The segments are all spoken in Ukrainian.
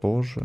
теж.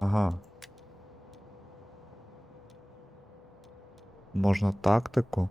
Ага. Можна тактику.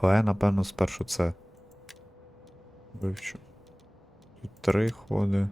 Але напевно, спершу це вивчу. Тут три ходи.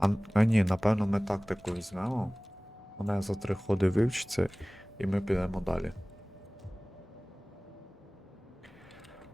А, а ні, напевно, ми тактику візьмемо. Вона за три ходи вивчиться, і ми підемо далі.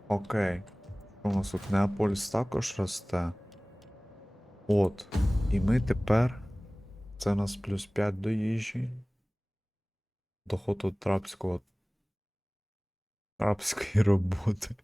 Окей. У нас тут Неаполіс також росте. От. І ми тепер. Це у нас плюс 5 до їжі. Доход від рабського. Рабської роботи.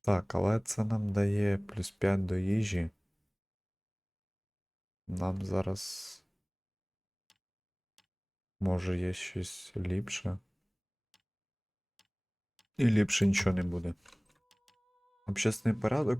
Так, але це нам дає плюс 5 до їжі. Нам зараз. Може є щось ліпше. І ліпше нічого не буде. Общественний порядок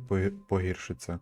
погіршиться.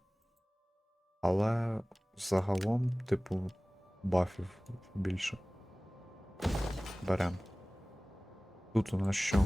Але загалом, типу, бафів більше. Берем. Тут у нас що?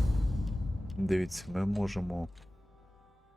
Дивіться, ми можемо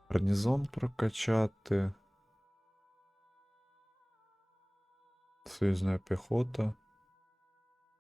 гарнізон прокачати. Союзна піхота.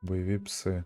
Бойові пси.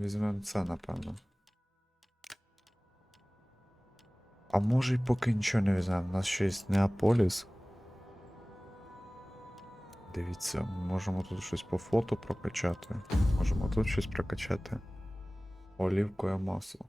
Візьмемо це, напевно. А може й поки нічого не візьмемо. У нас ще є Неаполіс. Дивіться, можемо тут щось по фото прокачати. Можемо тут щось прокачати. Олівкове масло.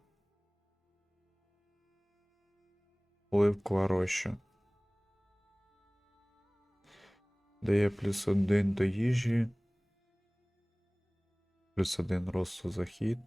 Оливкова роща. Дає плюс один до їжі. Плюс один росту захід.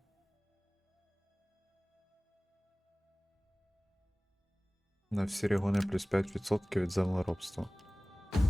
На всі регіони плюс 5% від землеробства.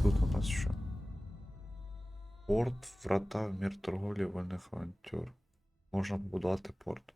Тут у нас що? Порт, врата в мір торговлі вольних авантюр. Можна побудувати порт.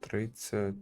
30.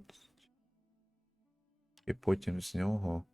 І потім з нього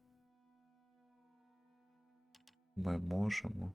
ми можемо.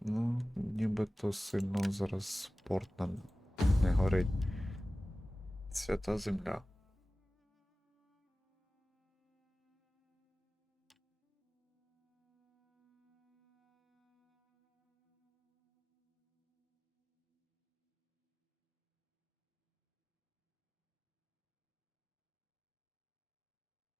Ну, нібито сильно зараз порт нам не горить. Свята земля.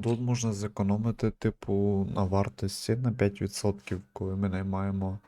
Тут можна зекономити, типу, на вартості на 5%, коли ми наймаємо.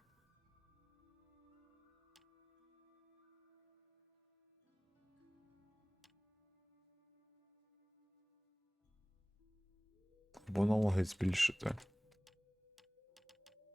Або налоги збільшити.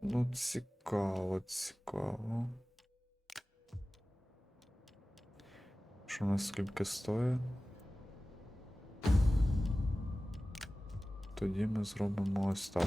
Ну, цікаво, цікаво. Що у нас скільки стоїть? Тоді ми зробимо ось так.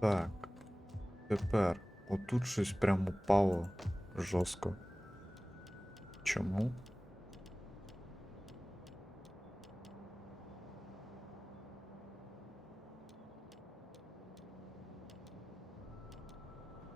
Так. Тепер отут щось прям упало жорстко. Чому?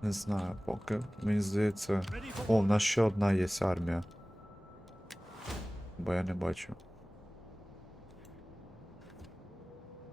Не знаю поки. Мені здається. О, в нас ще одна є армія. Бо я не бачу.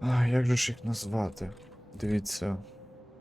А, як же ж їх назвати? Дивіться,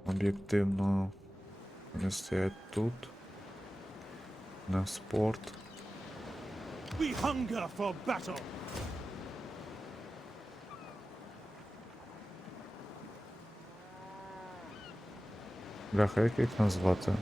об'єктивно вони стоять тут. На спорт. We hunger for battle. Бляха, як їх назвати?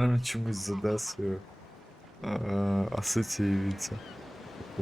мене чомусь з Одесою е, асоціюється.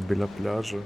Біля пляжу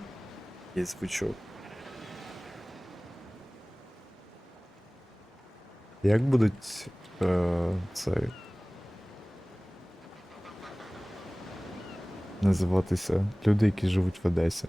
є звучок. Як будуть е, цей називатися люди, які живуть в Одесі?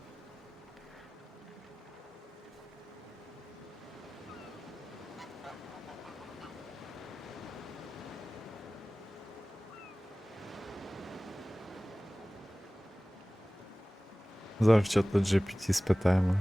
Зараз чат GPT спитаємо.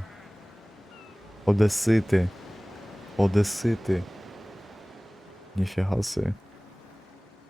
Одесити. Одесити. Ніфіга си.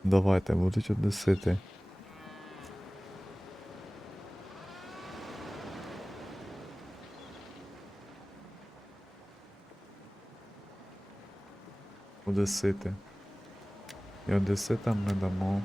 Давайте, будуть одесити. Одесити. І одеситам ми дамо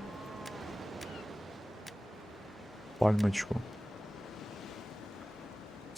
пальмочку.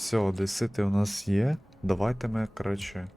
Все, одесити у нас є. Давайте ми, коротше.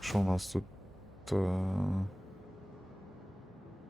Що у нас тут? Е...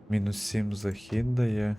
Мінус 7 захід дає.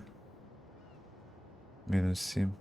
Мінус 7.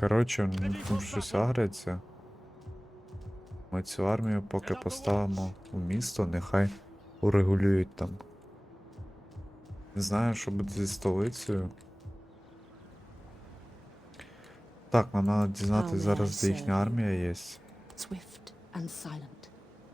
Коротше, там щось агряться. Ми цю армію поки поставимо у місто, нехай урегулюють там. Не знаю, що буде зі столицею. Так, нам треба дізнатися зараз, де їхня армія є. Swift and silent.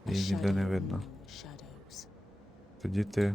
Її ніде не видно. Тоді ти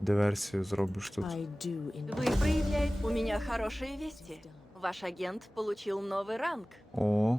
диверсію зробиш тут. Вы проявляете... У меня хорошие вести. Ваш агент получил новый ранг. О.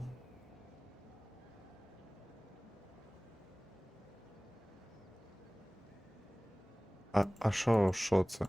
А, а що, що це?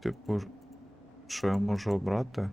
Типу, що я можу обрати?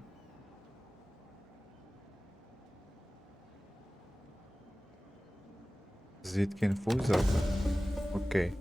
Звідки інфу взяти? Окей.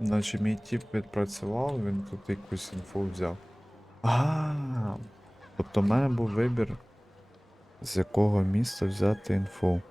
Наче мій тіп відпрацював, він тут якусь інфу взяв. А, тобто в мене був вибір, з якого міста взяти інфу.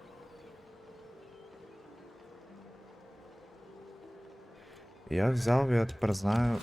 Я взяв, я тепер знаю,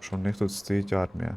що в них тут стоїть армія.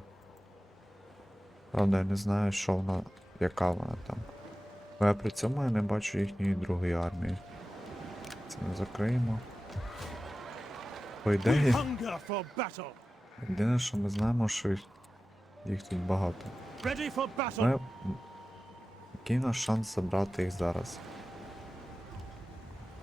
Правда, я не знаю, що вона, яка вона там. Бо я при цьому я не бачу їхньої другої армії. Це ми закриємо. По ідеї, єдине, що ми знаємо, що їх, їх тут багато. Ми... Який наш шанс забрати їх зараз?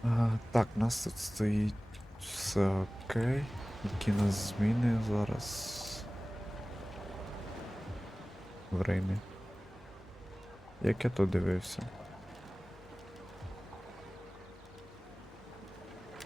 А, так, у нас тут стоїть все окей. Які у нас зміни зараз? В Римі. Як я то дивився?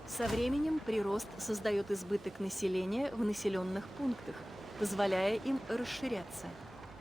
Со временем прирост создает избыток населения в населенных пунктах, позволяя им расширяться.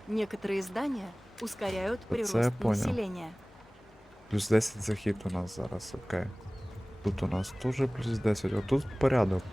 Некоторые здания ускоряют Вот это я понял. населения. Плюс 10 захід у нас зараз, окей. Тут у нас теж плюс 10, а тут порядок.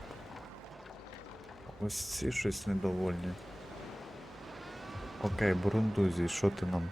Ось ці щось недовольні. Окей, Бурундузі, що ти нам?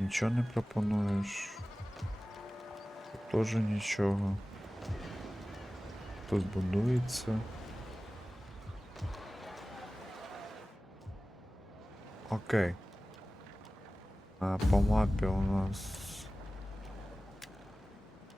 Нічого не пропонуєш? Тут теж нічого. Тут будується. Окей. А, по мапі у нас.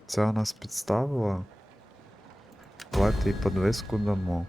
Це у нас підставила. Давайте і подвиску дамо.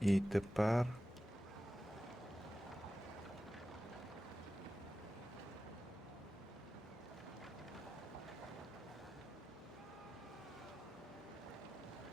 І тепер.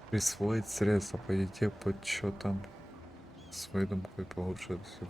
Присвоить средства, пойдите по счетам свою думкой и получится.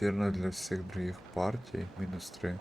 Верно для всех других партий. Минус 3.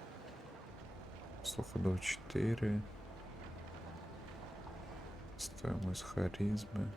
Слуходов 4. Стоимость харизмы.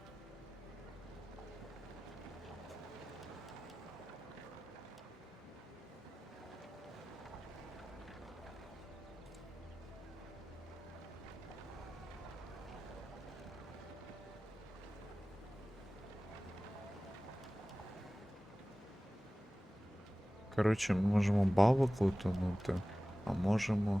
Коротше, ми можемо бабок лутанути. А можемо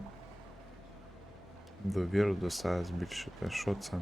довіру до себе збільшити. Що це?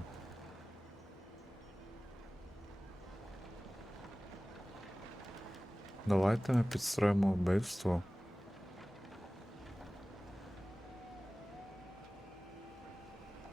Давайте ми підстроїмо вбивство.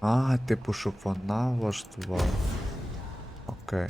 А, типу, щоб вона влаштувала. Окей.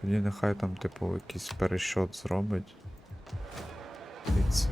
Тоді нехай там, типу, якийсь перещот зробить. Це.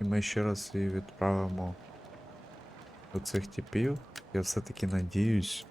І ми ще раз її відправимо до цих типів. Я все-таки надіюсь,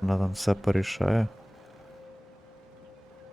вона там все порішає.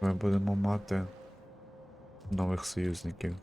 Ми будемо мати нових союзників.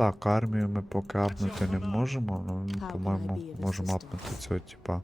Так, армію ми поки апнути не можемо, але, ми, по-моєму, можемо апнути цього типа.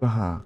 Ага.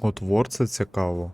От це цікаво.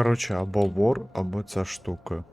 Коротше, або War, або ця штука.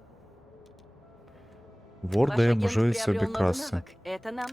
War Ваш дає агент можливість собі приобрел новый красти. навык. Это нам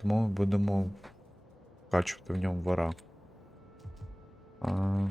Тому ми будемо вкачувати в ньому вора. А...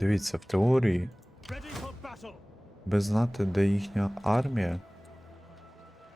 Дивіться, в теорії, Ready for battle. без знати, де їхня армія,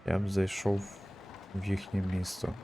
я б зайшов в їхнє місто.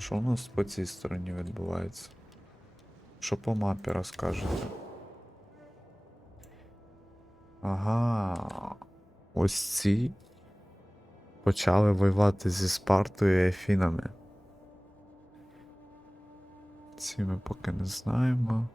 Що у нас по цій стороні відбувається? Що по мапі розкажете? Ага. Ось ці почали воювати зі Спартою і Афінами. Ці ми поки не знаємо.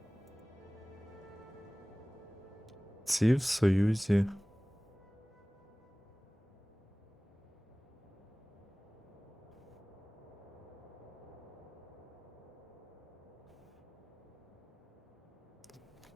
Ці в Союзі.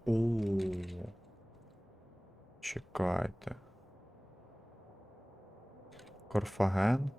О. Чекайте. Корфаген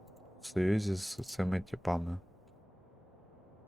в союзі з цими типами.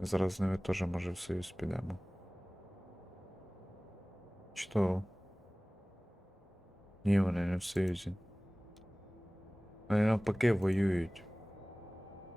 Зараз з ними теж може в союз підемо. Чи то. Ні, вони не в союзі. Вони навпаки воюють.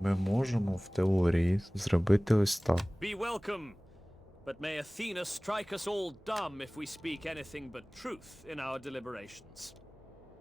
Ми можемо в теорії зробити ось так. But may Athena strike us all dumb if we speak anything but truth in our deliberations.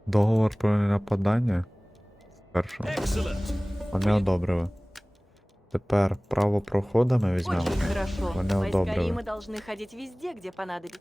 Договор про ненападання. Першого. Excellent. Вони одобрили. Тепер право проходу ми візьмемо. очень хорошо. Вони одобрили. Рима должны ходить везде, где понадобится.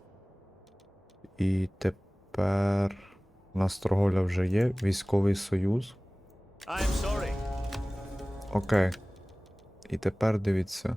І тепер у нас торговля вже є, військовий союз. Окей. І тепер дивіться.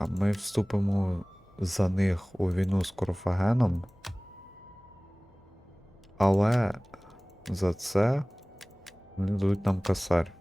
А ми вступимо за них у війну з Корфагеном. Але за це вони дадуть нам косарь.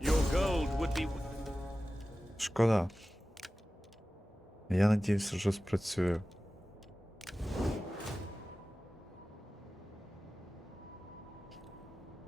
Be. Шкода. Я надіюся, що спрацює.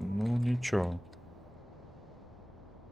Ну, нічого.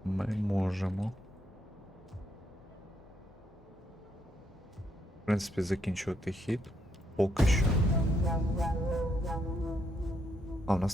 Ми можемо. Принципі, закінчувати хід. Поки що. А, у нас